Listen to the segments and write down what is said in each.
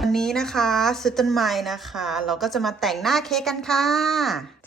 วันนี้นะคะซื้อต้นไม้นะคะ เราก็จะมาแต่งหน้าเค้กกันค่ะ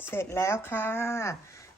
เสร็จแล้วค่ะ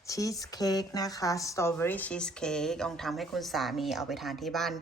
ชีสเค้กนะคะสตรอเบอรี่ชีสเค้กองทำให้คุณสามีเอาไปทานที่บ้าน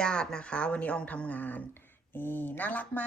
ญาติๆนะคะ วันนี้องทำงาน นี่น่ารักไหม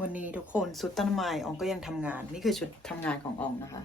วันนี้ทุกคนสุดต้นไม้อองก็ยังทำงาน นี่คือชุดทำงานขององนะคะ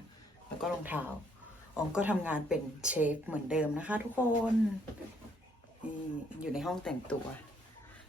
แล้วก็รองเท้าองก็ทำงานเป็นเชฟเหมือนเดิมนะคะ ทุกคน อยู่ในห้องแต่งตัว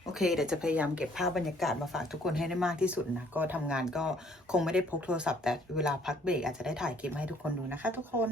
โอเค เดี๋ยวจะพยายามเก็บภาพบรรยากาศมาฝากทุกคนให้ได้มากที่สุดนะ ก็ทำงานก็คงไม่ได้พกโทรศัพท์ แต่เวลาพักเบรกอาจจะได้ถ่ายคลิปให้ทุกคนดูนะคะ ทุกคน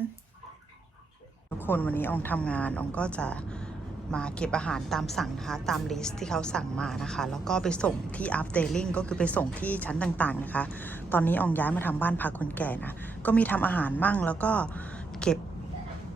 ทุกคนวันนี้องทำงานองก็จะมาเก็บอาหารตามสั่งนะคะ ตามลิสต์ที่เขาสั่งมานะคะ แล้วก็ไปส่งที่อัพเดลิงก็คือไปส่งที่ชั้นต่างๆนะคะ ตอนนี้อองย้ายมาทำบ้านพักคนแก่นะ ก็มีทำอาหารมั่งแล้วก็เก็บ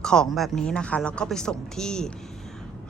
ของแบบนี้นะคะ แล้วก็ไปส่งที่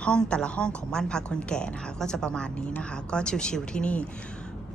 ห้องแต่ละห้องของบ้านพักคนแก่นะคะ ก็จะประมาณนี้นะคะ ก็ชิวๆที่นี่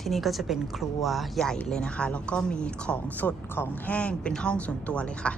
ที่นี่ก็จะเป็นครัวใหญ่เลยนะคะ แล้วก็มีของสดของแห้งเป็นห้องส่วนตัวเลยค่ะ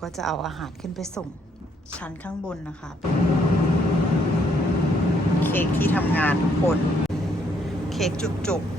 ก็จะเอาอาหารขึ้นไปส่งชั้นข้างบนนะคะ เค้กที่ทำงานทุกคน เค้กจุกๆ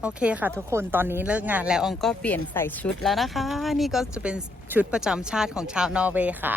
โอเคค่ะทุกคนตอนนี้เลิกงานแล้วอองก็เปลี่ยนใส่ชุดแล้วนะคะ นี่ก็จะเป็นชุดประจำชาติของชาวนอร์เวย์ค่ะ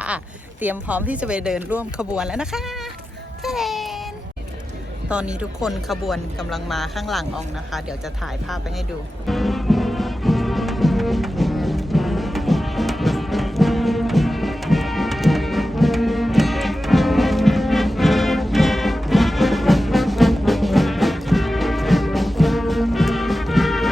เตรียมพร้อมที่จะไปเดินร่วมขบวนแล้วนะคะเลนตอนนี้ทุกคนขบวนกำลังมาข้างหลังอองนะคะ เดี๋ยวจะถ่ายภาพไปให้ดู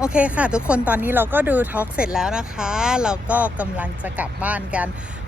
โอเคค่ะ ทุกคนตอนนี้เราก็ดูทอล์กเสร็จแล้วนะคะ เราก็กำลังจะกลับบ้านกัน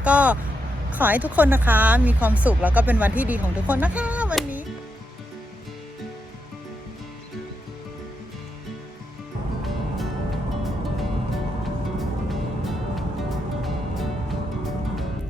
ก็ขอให้ทุกคนนะคะ มีความสุขแล้วก็เป็นวันที่ดีของทุกคนนะคะ วันนี้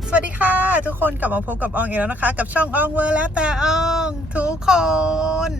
สวัสดีค่ะ ทุกคนกลับมาพบกับอองอีกแล้วนะคะ กับช่องอองเวอร์แล้วแต่ออง ทุกคน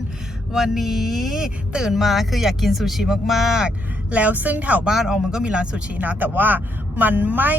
วันนี้ตื่นมาคืออยากกินซูชิมากๆ แล้วซึ่งแถวบ้านอองมันก็มีร้านซูชินะ แต่ว่ามันไม่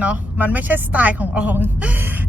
เนาะมันไม่ใช่สไตล์ของออง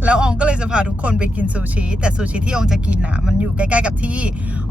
แล้วอองก็เลยจะพาทุกคนไปกินซูชิ แต่ซูชิที่อองจะกินนะมันอยู่ใกล้ ๆ กับที่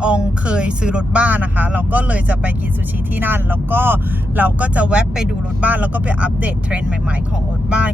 อองเคยซื้อรถบ้านนะคะ เราก็เลยจะไปกินซูชิที่นั่น แล้วก็เราก็จะแวะไปดูรถบ้าน แล้วก็ไปอัปเดตเทรนด์ใหม่ ๆ ของ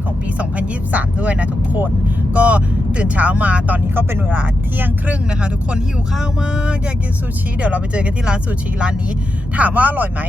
ของปี 2023 ด้วยนะทุกคน ก็ตื่นเช้ามาตอนนี้ก็เป็นเวลาเที่ยงครึ่งนะคะ ทุกคนหิวข้าวมากอยากกินซูชิ เดี๋ยวเราไปเจอกันที่ร้านซูชิร้านนี้ ถามว่าอร่อยไหม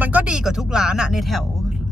มันก็ดีกว่าทุกร้านอะในแถว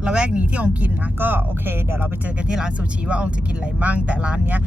ละแวกนี้ที่อองกินนะก็โอเค เดี๋ยวเราไปเจอกันที่ร้านซูชิว่าอองจะกินอะไรบ้างแต่ร้านเนี้ย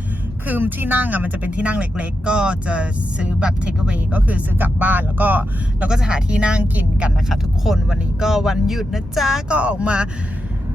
คือที่นั่งอะมันจะเป็นที่นั่งเล็ก ๆ ก็จะซื้อแบบ take away ก็คือซื้อกลับบ้านแล้วก็เราก็จะหาที่นั่งกินกันนะคะ ทุกคนวันนี้ก็วันหยุดนะจ๊ะก็ออกมา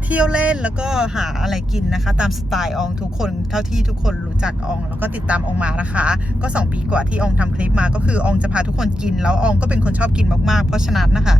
เที่ยวเล่นแล้วก็หาอะไรกินนะคะ ตามสไตล์อองทุกคนเท่าที่ทุกคนรู้จักออง แล้วก็ติดตามอองมานะคะ ก็ 2 ปีกว่าที่อองทำคลิปมาก็คืออองจะพาทุกคนกิน แล้วอองก็เป็นคนชอบกินมากๆ เพราะฉะนั้นนะคะ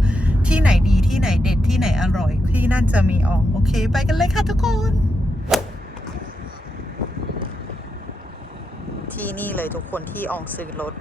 ที่ไหนดีที่ไหนเด็ดที่ไหนอร่อย ที่นั่นจะมีอองโอเค ไปกันเลยค่ะทุกคน ที่นี่เลยทุกคนที่อองซื้อรถ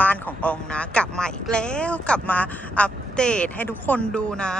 บ้านของอองนะ กลับมาอีกแล้ว กลับมาอัปเดตให้ทุกคนดูนะ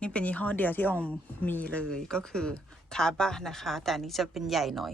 นี่เป็นยี่ห้อเดียวที่อองมีเลยก็คือคาบะนะคะ แต่อันนี้จะเป็นใหญ่หน่อย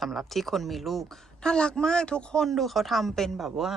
สำหรับที่คนมีลูก น่ารักมากทุกคนดูเขาทำเป็นแบบว่า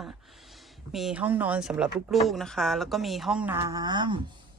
มีห้องนอนสำหรับลูกๆนะคะ แล้วก็มีห้องน้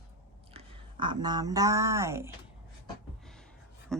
ำอาบน้ำได้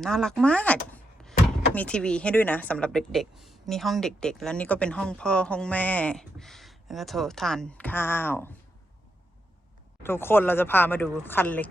น่ารักมาก มีทีวีให้ด้วยนะสำหรับเด็กๆ นี่ห้องเด็กๆ แล้วนี่ก็เป็นห้องพ่อห้องแม่ แล้วก็โถทานข้าว ทุกคนเราจะพามาดูคันเล็ก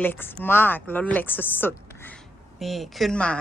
เล็กมากแล้วเล็กสุดๆ นี่ขึ้นมา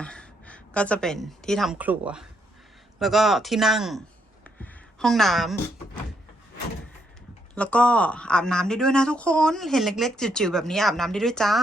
ก็จะเป็นที่ทำครัว แล้วก็ที่นั่งห้องน้ำแล้วก็อาบน้ำได้ด้วยนะทุกคนเห็นเล็กๆจิ๋วๆแบบนี้อาบน้ำได้ด้วยจ้า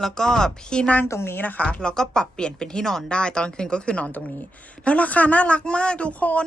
แล้วก็พี่นั่งตรงนี้นะคะแล้วก็ปรับเปลี่ยนเป็นที่นอนได้ตอนคืนก็คือนอนตรงนี้ แล้วราคาน่ารักมากทุกคน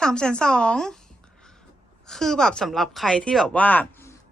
สามแสนสองคือแบบสำหรับใครที่แบบว่า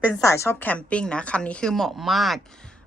เป็นสายชอบแคมปิ้งนะ คันนี้คือเหมาะมาก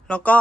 แล้วก็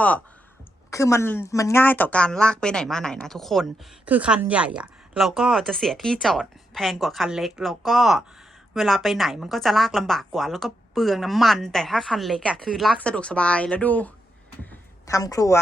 คือมันมันง่ายต่อการลากไปไหนมาไหนนะทุกคน คือคันใหญ่อะเราก็จะเสียที่จอดแพงกว่าคันเล็ก แล้วก็เวลาไปไหนมันก็จะลากลำบากกว่า แล้วก็เปลืองน้ำมัน แต่ถ้าคันเล็กอะคือลากสะดวกสบายแล้วดูทำครัว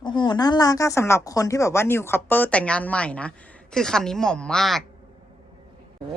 โอ้โหน่ารักอะสำหรับคนที่แบบว่านิวคัพเปอร์แต่งงานใหม่นะ คือคันนี้เหมาะมาก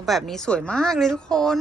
แบบนี้สวยมากเลยทุกคน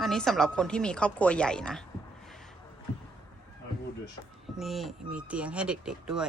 อันนี้สำหรับคนที่มีครอบครัวใหญ่นะ นี่มีเตียงให้เด็กๆด้วย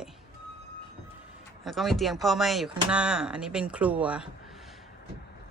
แล้วก็มีเตียงพ่อแม่อยู่ข้างหน้า อันนี้เป็นครัว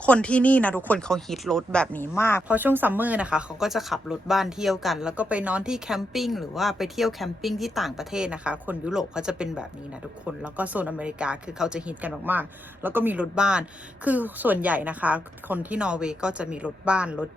คนที่นี่นะทุกคนเขาฮิตรถแบบนี้มาก เพราะช่วงซัมเมอร์นะคะเขาก็จะขับรถบ้านเที่ยวกัน แล้วก็ไปนอนที่แคมปิ้งหรือว่าไปเที่ยวแคมปิ้งที่ต่างประเทศนะคะ คนยุโรปเขาจะเป็นแบบนี้นะทุกคน แล้วก็โซนอเมริกาคือเขาจะฮิตกันมากๆ แล้วก็มีรถบ้าน คือส่วนใหญ่นะคะ คนที่นอร์เวย์ก็จะมีรถบ้านรถ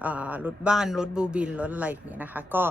เอ่อรถบ้านรถบูบินรถอะไรอย่างเงี้ยนะคะ ก็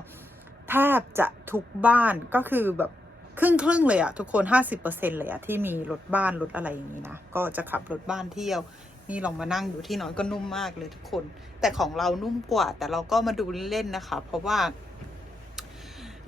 แทบจะทุกบ้านก็คือแบบครึ่งครึ่งๆเลยอะทุกคน 50%เลยอะที่มีรถบ้านรถอะไรอย่างนี้นะ ก็จะขับรถบ้านเที่ยว นี่ลองมานั่งดูที่นอนก็นุ่มมากเลยทุกคน แต่ของเรานุ่มกว่า แต่เราก็มาดูเล่นๆนะคะ เพราะว่า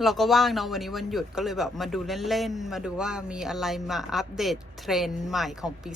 เราก็ว่างเนาะวันนี้วันหยุดก็เลยแบบมาดูเล่นๆ มาดูว่ามีอะไรมาอัปเดตเทรนด์ใหม่ของปี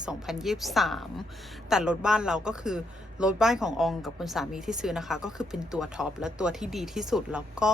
2023 แต่รถบ้านเราก็คือรถบ้านของอองกับคุณสามีที่ซื้อนะคะ ก็คือเป็นตัวท็อปและตัวที่ดีที่สุด แล้วก็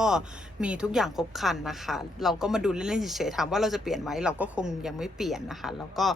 มีทุกอย่างครบครันนะคะ เราก็มาดูเล่นๆเฉยๆถามว่าเราจะเปลี่ยนไหมเราก็คงยังไม่เปลี่ยนนะคะ แล้วก็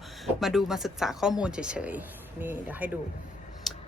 มาดูมาศึกษาข้อมูลเฉยๆ นี่เดี๋ยวให้ดู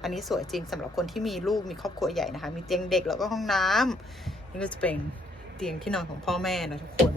อันนี้สวยจริงสำหรับคนที่มีลูกมีครอบครัวใหญ่นะคะ มีเตียงเด็กแล้วก็ห้องน้ำนี่ก็จะเป็นเตียงที่นอนของพ่อแม่นะทุกคน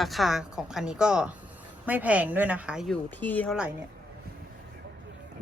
ราคาของคันนี้ก็ไม่แพงด้วยนะคะ อยู่ที่เท่าไหร่เนี่ย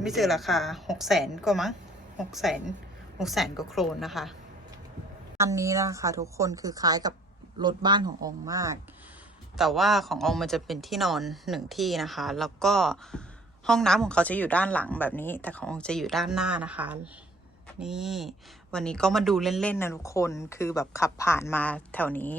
ไม่เจอราคาหกแสนก็มั้งหกแสนหกแสนก็โครนนะคะ อันนี้นะคะทุกคนคือคล้ายกับรถบ้านขององค์มาก แต่ว่าขององค์มันจะเป็นที่นอนหนึ่งที่นะคะ แล้วก็ ห้องน้ำของเขาจะอยู่ด้านหลังแบบนี้ แต่ขององค์จะอยู่ด้านหน้านะคะ นี่ วันนี้ก็มาดูเล่นๆนะทุกคนคือแบบขับผ่านมาแถวนี้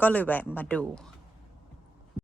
ก็เลยแวะมาดู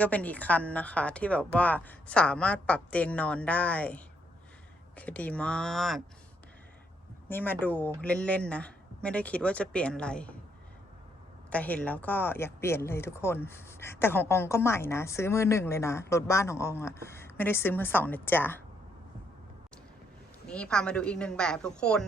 ก็เป็นอีกคันนะคะ ที่แบบว่าสามารถปรับเตียงนอนได้ คือดีมาก นี่มาดูเล่นๆนะ ไม่ได้คิดว่าจะเปลี่ยนอะไรแต่เห็นแล้วก็อยากเปลี่ยนเลยทุกคน แต่ขององก็ใหม่นะ ซื้อมือหนึ่งเลยนะ รถบ้านของององอะ ไม่ได้ซื้อมือสองนะจ๊ะ นี่พามาดูอีกหนึ่งแบบทุกคน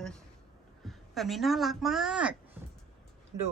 แบบนี้น่ารักมาก ดู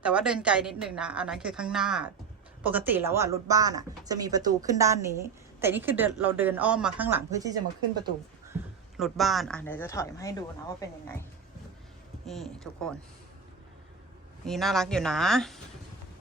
แต่ว่าเดินไกลนิดนึงนะ อันนั้นคือข้างหน้า ปกติแล้วอะรถบ้านอะจะมีประตูขึ้นด้านนี้ แต่นี่คือเดินเราเดินอ้อมมาข้างหลังเพื่อที่จะมาขึ้นประตูรถบ้าน อะเดี๋ยวจะถอยมาให้ดูนะว่าเป็นยังไง นี่ทุกคน นี่น่ารักอยู่นะ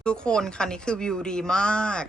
ทุกคนคันนี้คือวิวดีมาก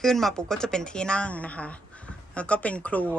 ขึ้นมาปุ๊บก็จะเป็นที่นั่งนะคะ แล้วก็เป็นครัว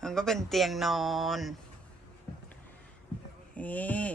แล้วก็เป็นเตียงนอน นี่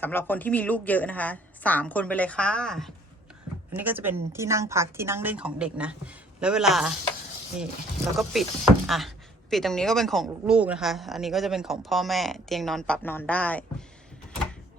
สำหรับคนที่มีลูกเยอะนะคะสามคนไปเลยค่ะ อันนี้ก็จะเป็นที่นั่งพักที่นั่งเล่นของเด็กนะ แล้วเวลา นี่เราก็ปิด อะ ปิดตรงนี้ก็เป็นของลูกนะคะ อันนี้ก็จะเป็นของพ่อแม่ เตียงนอนปรับนอนได้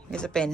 นี่จะเป็น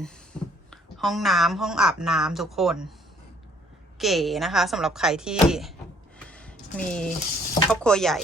ห้องน้ำห้องอาบน้ำทุกคน เก๋นะคะสำหรับใครที่ มีครอบครัวใหญ่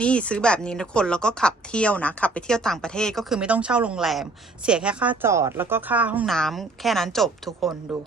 นี่ซื้อแบบนี้ทุกคนแล้วก็ขับเที่ยวนะ ขับไปเที่ยวต่างประเทศก็คือไม่ต้องเช่าโรงแรม เสียแค่ค่าจอดแล้วก็ค่าห้องน้ำแค่นั้นจบทุกคนดู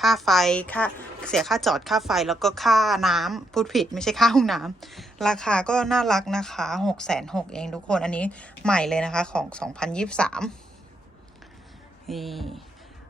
ค่าไฟค่าเสียค่าจอดค่าไฟแล้วก็ค่าน้ำพูดผิดไม่ใช่ค่าห้องน้ำราคาก็น่ารักนะคะหกแสนหกเองทุกคนอันนี้ใหม่เลยนะคะของสองพันยี่สิบสามนี่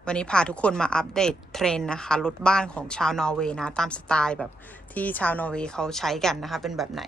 วันนี้พาทุกคนมาอัปเดตเทรนนะคะรถบ้านของชาวนอร์เวย์นะ ตามสไตล์แบบที่ชาวนอร์เวย์เขาใช้กันนะคะ เป็นแบบไหน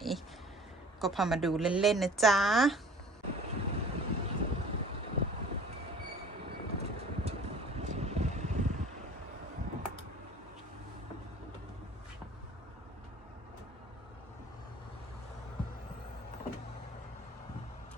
ก็พามาดูเล่น ๆ นะจ๊ะ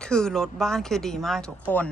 คือรถบ้านคือดีมากทุกคน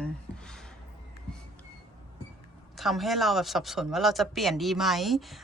ทำให้เราแบบสับสนว่าเราจะเปลี่ยนดีไหม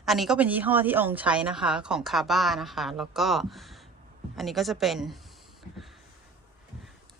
อันนี้ก็เป็นยี่ห้อที่องใช้นะคะของคาบ้านะคะ แล้วก็อันนี้ก็จะเป็น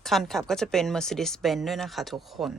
คันขับก็จะเป็น Mercedes-Benz ด้วยนะคะทุกคน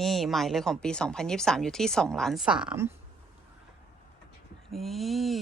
นี่ใหม่เลยของปี 2023 อยู่ที่2ล้าน3นี่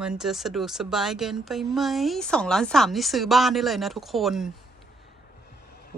มันจะสะดวกสบายเกินไปไหม2ล้าน3นี่ซื้อบ้านได้เลยนะทุกคน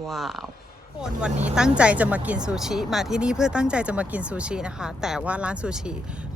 ว้าว คนวันนี้ตั้งใจจะมากินซูชิ มาที่นี่เพื่อตั้งใจจะมากินซูชินะคะ แต่ว่าร้านซูชิ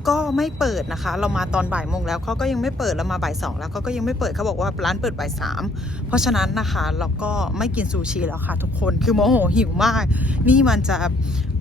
ก็ไม่เปิดนะคะ เรามาตอนบ่ายโมงแล้วเขาก็ยังไม่เปิดเรามาบ่ายสองแล้วเขาก็ยังไม่เปิดเขาบอกว่าร้านเปิดบ่ายสามเพราะฉะนั้นนะคะเราก็ไม่กินซูชิแล้วค่ะ ทุกคนคือโมโหหิวมาก นี่มันจะ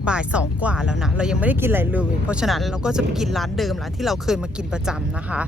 บ่ายสองกว่าแล้วนะเรายังไม่ได้กินอะไรเลยเพราะฉะนั้นเราก็จะไปกินร้านเดิมร้านที่เราเคยมากินประจำนะคะ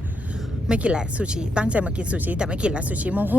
ไม่กินแหละซูชิตั้งใจมากินซูชิแต่ไม่กินแล้วซูชิโมโห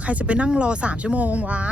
ใครจะไปนั่งรอสามชั่วโมงวะ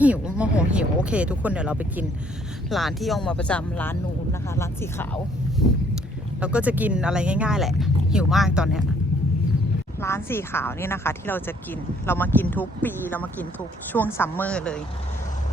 หิวโมโหหิว โอเค ทุกคนเดี๋ยวเราไปกินร้านที่อองมาประจำร้านนู้นนะคะ ร้านสีขาว แล้วก็จะกินอะไรง่าย ๆ แหละ หิวมากตอนเนี้ยร้านสีขาวนี่นะคะ ที่เราจะกินเรามากินทุกปี เรามากินทุกช่วงซัมเมอร์เลย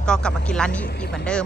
ก็กลับมากินร้านนี้อีกเหมือนเดิม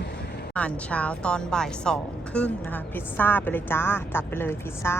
อาหารเช้าตอนบ่ายสองครึ่งนะคะ พิซซ่าไปเลยจ้า จัดไปเลยพิซซ่า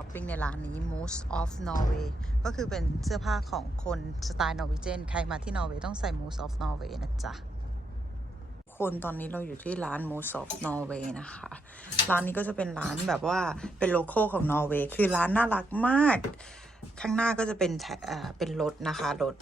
ช้อปปิ้งในร้านนี้ Moose of Norway ก็คือเป็นเสื้อผ้าของคนสไตล์นอร์เวีเจนใครมาที่นอร์เวย์ต้องใส่ Moose of Norway นะจ๊ะคนตอนนี้เราอยู่ที่ร้าน Moose of Norway นะคะ ร้านนี้ก็จะเป็นร้านแบบว่าเป็นโลโก้ของนอร์เวย์คือร้านน่ารักมาก ข้างหน้าก็จะเป็นแท็กอ่าเป็นรถนะคะรถ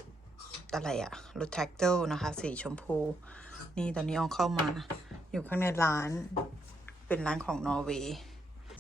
อะไรอะรถแท็กเตอร์นะคะ สีชมพู นี่ตอนนี้อองเข้ามาอยู่ข้างในร้านเป็นร้านของนอร์เวย์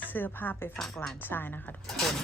เสื้อผ้าไปฝากหลานชายนะคะ ทุกคน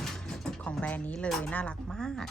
ของแบรนด์นี้เลยน่ารักมาก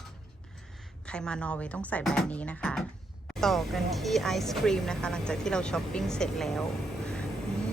ใครมานอร์เวย์ต้องใส่แบรนด์นี้นะคะ ต่อกันที่ไอศครีมนะคะ หลังจากที่เราช้อปปิ้งเสร็จแล้ว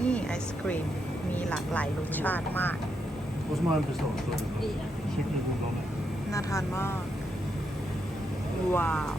นี่ไอศครีมมีหลากหลายรสชาติมาก Vad som har en pistol? Kyckling och banan. น่าทานมาก ว้าว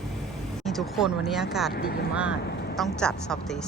นี่ทุกคนวันนี้อากาศดีมาก ต้องจัดซอฟติส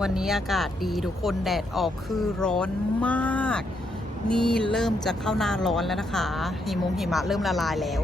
วันนี้อากาศดีทุกคนแดดออกคือร้อนมาก นี่เริ่มจะเข้าหน้าร้อนแล้วนะคะหิมงหิมะเริ่มละลายแล้ว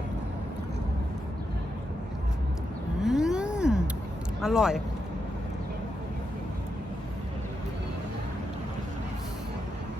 อืมอร่อย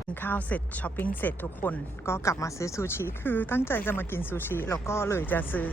กินข้าวเสร็จช้อปปิ้งเสร็จทุกคนก็กลับมาซื้อซูชิคือตั้งใจจะมากินซูชิแล้วก็เลยจะซื้อ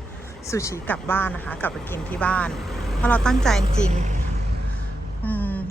ซูชิกลับบ้านนะคะ กลับไปกินที่บ้าน เพราะเราตั้งใจจริง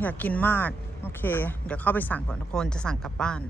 อยากกินมาก โอเค เดี๋ยวเข้าไปสั่งก่อนทุกคนจะสั่งกลับบ้าน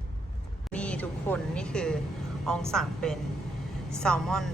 นี่ทุกคนนี่คืออองสั่งเป็นแซลมอน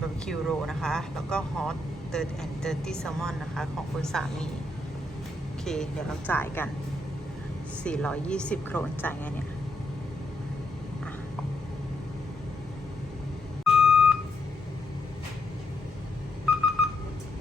บาร์บีคิวโรนะคะ แล้วก็ฮอตเติร์ดแอนด์เติร์ตี้แซลมอนนะคะ ของคุณสามี โอเค เดี๋ยวเราจ่ายกัน 420 โครนจ่ายไงเนี่ย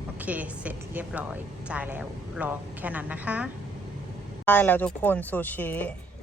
โอเคเสร็จเรียบร้อย จ่ายแล้ว รอแค่นั้นนะคะ ได้แล้วทุกคนซูชิ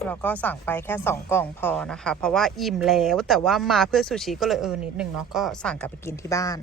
เราก็สั่งไปแค่ 2 กล่องพอนะคะ เพราะว่าอิ่มแล้วแต่ว่ามาเพื่อซูชิก็เลยเออนิดนึงเนาะก็สั่งกลับไปกินที่บ้าน